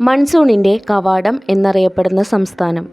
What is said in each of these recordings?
മൺസൂണിന്റെ കവാടം എന്നറിയപ്പെടുന്ന സംസ്ഥാനം.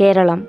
കേരളം.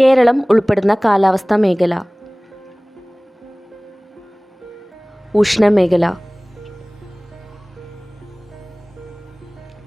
കേരളം ഉൾപ്പെടുന്ന കാലാവസ്ഥാ മേഖല. ഉഷ്ണമേഖല.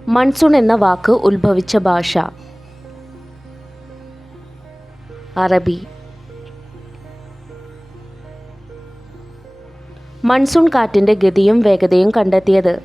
മൺസൂൺ എന്ന വാക്ക് ഉത്ഭവിച്ച ഭാഷ. അറബി. മൺസൂൺ കാറ്റിന്റെ ഗതിയും വേഗതയും കണ്ടെത്തിയത്.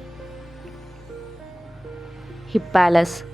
ഹിപ്പാലസ്.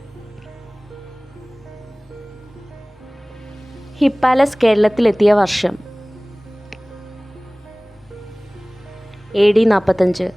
ഹിപ്പാലസ് കേരളത്തിലെത്തിയ വർഷം. എ ഡി നാൽപ്പത്തഞ്ച്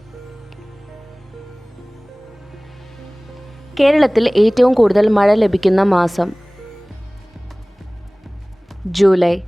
കേരളത്തിൽ ഏറ്റവും കൂടുതൽ മഴ ലഭിക്കുന്ന മാസം ജൂലൈ.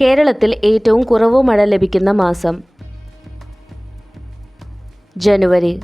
കേരളത്തിൽ ഏറ്റവും കുറവ് മഴ ലഭിക്കുന്ന മാസം. ജനുവരി.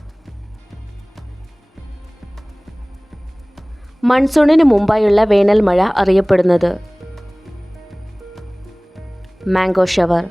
മൺസൂണിന് മുമ്പായുള്ള വേനൽ മഴ അറിയപ്പെടുന്നത്. Mango shower.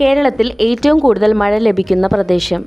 കേരളത്തിൽ ഏറ്റവും കൂടുതൽ മഴ ലഭിക്കുന്ന പ്രദേശം.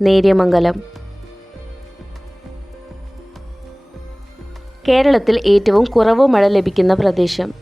നേര്യമംഗലം. കേരളത്തിൽ ഏറ്റവും കുറവ് മഴ ലഭിക്കുന്ന പ്രദേശം?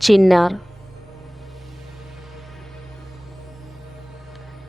ചിന്നാർ.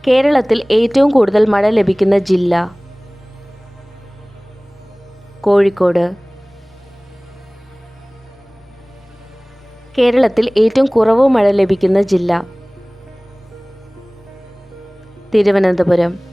കേരളത്തിൽ ഏറ്റവും കൂടുതൽ മഴ ലഭിക്കുന്ന ജില്ല? കോഴിക്കോട്. കേരളത്തിൽ ഏറ്റവും കുറവ് മഴ ലഭിക്കുന്ന ജില്ല? തിരുവനന്തപുരം.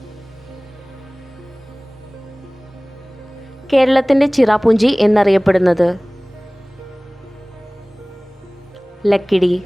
കേരളത്തിന്റെ ചിറാപുഞ്ചി എന്നറിയപ്പെടുന്നത്. ലക്കിടി.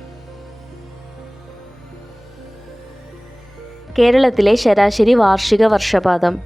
കേരളത്തിലെ ശരാശരി വാർഷിക വർഷപാതം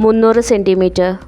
മുന്നൂറ് സെന്റിമീറ്റർ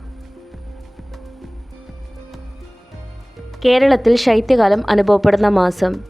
കേരളത്തിൽ ശൈത്യകാലം അനുഭവപ്പെടുന്ന മാസം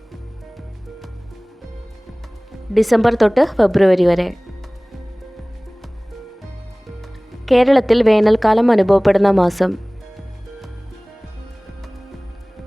ഡിസംബർ തൊട്ട് ഫെബ്രുവരി വരെ. കേരളത്തിൽ വേനൽക്കാലം അനുഭവപ്പെടുന്ന മാസം.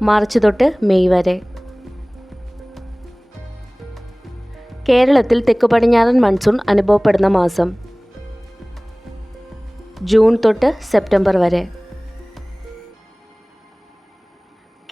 മാർച്ച് തൊട്ട് മെയ് വരെ. കേരളത്തിൽ തെക്കു പടിഞ്ഞാറൻ മൺസൂൺ അനുഭവപ്പെടുന്ന മാസം. ജൂൺ തൊട്ട് സെപ്റ്റംബർ വരെ.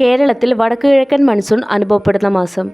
കേരളത്തിൽ വടക്കു കിഴക്കൻ മൺസൂൺ അനുഭവപ്പെടുന്ന മാസം.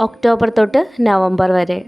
ഒക്ടോബർ തൊട്ട് നവംബർ വരെ.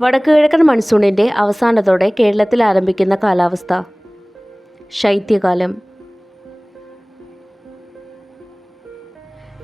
വടക്ക് കിഴക്കൻ മൺസൂണിന്റെ അവസാനത്തോടെ കേരളത്തിൽ ആരംഭിക്കുന്ന കാലാവസ്ഥ. ശൈത്യകാലം.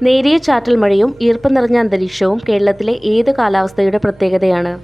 നേരിയ ചാറ്റൽ മഴയും ഈർപ്പം നിറഞ്ഞ അന്തരീക്ഷവും കേരളത്തിലെ ഏത് കാലാവസ്ഥയുടെ പ്രത്യേകതയാണ്?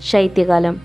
ശൈത്യകാലം.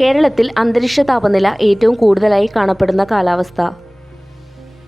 കേരളത്തിൽ അന്തരീക്ഷ താപനില ഏറ്റവും കൂടുതലായി കാണപ്പെടുന്ന കാലാവസ്ഥ.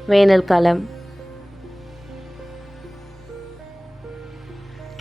വേനൽക്കാലം.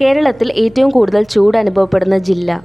കേരളത്തിൽ ഏറ്റവും കൂടുതൽ ചൂട് അനുഭവപ്പെടുന്ന ജില്ല?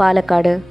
പാലക്കാട്.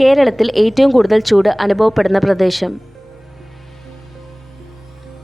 കേരളത്തിൽ ഏറ്റവും കൂടുതൽ ചൂട് അനുഭവപ്പെടുന്ന പ്രദേശം?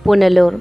പുനലൂർ.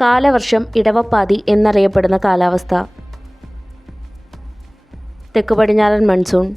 കാലവർഷം ഇടവപ്പാതി എന്നറിയപ്പെടുന്ന കാലാവസ്ഥ? തെക്ക് പടിഞ്ഞാറൻ മൺസൂൺ.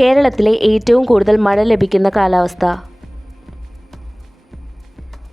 കേരളത്തിലെ ഏറ്റവും കൂടുതൽ മഴ ലഭിക്കുന്ന കാലാവസ്ഥ?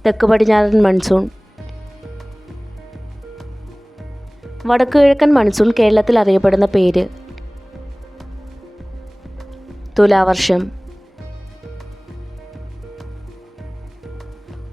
തെക്ക് പടിഞ്ഞാറൻ മൺസൂൺ. വടക്കു കിഴക്കൻ മൺസൂൺ കേരളത്തിൽ അറിയപ്പെടുന്ന പേര്. തുലാവർഷം.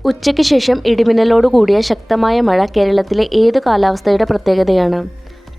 ഉച്ചയ്ക്ക് ശേഷം ഇടിമിന്നലോട് കൂടിയ ശക്തമായ മഴ കേരളത്തിലെ ഏത് കാലാവസ്ഥയുടെ പ്രത്യേകതയാണ്?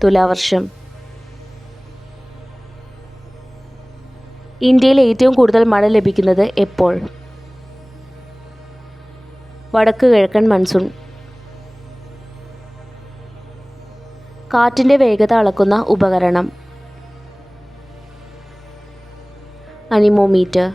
തുലാവർഷം. ഇന്ത്യയിൽ ഏറ്റവും കൂടുതൽ മഴ ലഭിക്കുന്നത് എപ്പോൾ? വടക്ക് കിഴക്കൻ മൺസൂൺ. കാറ്റിന്റെ വേഗത അളക്കുന്ന ഉപകരണം. അനിമോമീറ്റർ.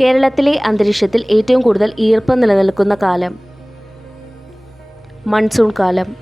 കേരളത്തിലെ അന്തരീക്ഷത്തിൽ ഏറ്റവും കൂടുതൽ ഈർപ്പം നിലനിൽക്കുന്ന കാലം മൺസൂൺ കാലം.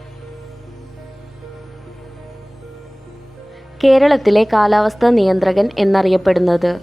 കേരളത്തിലെ കാലാവസ്ഥാ നിയന്ത്രകൻ എന്നറിയപ്പെടുന്നത്.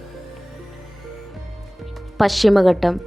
പശ്ചിമഘട്ടം.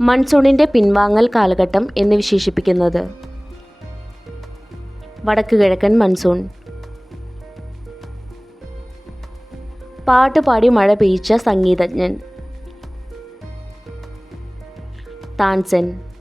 മൺസൂണിന്റെ പിൻവാങ്ങൽ കാലഘട്ടം എന്ന് വിശേഷിപ്പിക്കുന്നത്. വടക്ക് കിഴക്കൻ മൺസൂൺ. പാട്ടുപാടി മഴ പെയ്ച്ച സംഗീതജ്ഞൻ. താൻസൻ.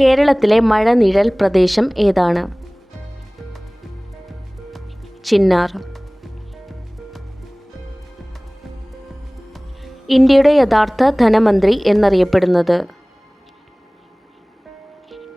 കേരളത്തിലെ മഴനിഴൽ പ്രദേശം ഏതാണ്? ചിന്നാർ. ഇന്ത്യയുടെ യഥാർത്ഥ ധനമന്ത്രി എന്നറിയപ്പെടുന്നത്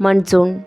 മൺസൂൺ.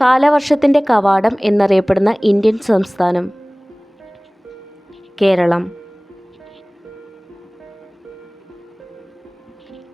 കാലവർഷത്തിന്റെ കവാടം എന്നറിയപ്പെടുന്ന ഇന്ത്യൻ സംസ്ഥാനം കേരളം.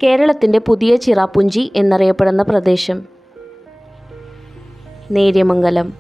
കേരളത്തിന്റെ പുതിയ ചിറാപ്പുഞ്ചി എന്നറിയപ്പെടുന്ന പ്രദേശം. നേര്യമംഗലം.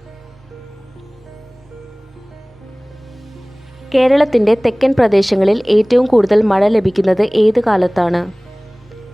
കേരളത്തിന്റെ തെക്കൻ പ്രദേശങ്ങളിൽ ഏറ്റവും കൂടുതൽ മഴ ലഭിക്കുന്നത് ഏത് കാലത്താണ്?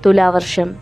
തുലാവർഷം.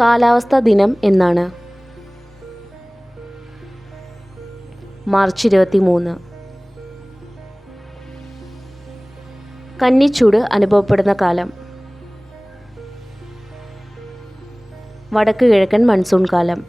കാലാവസ്ഥാ ദിനം എന്നാണ്. മാർച്ച് ഇരുപത്തി മൂന്ന് കന്നിച്ചൂട് അനുഭവപ്പെടുന്ന കാലം. വടക്ക് കിഴക്കൻ മൺസൂൺ കാലം.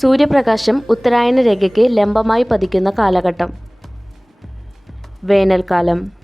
സൂര്യപ്രകാശം ഉത്തരായന രേഖയ്ക്ക് ലംബമായി പതിക്കുന്ന കാലഘട്ടം. വേനൽക്കാലം.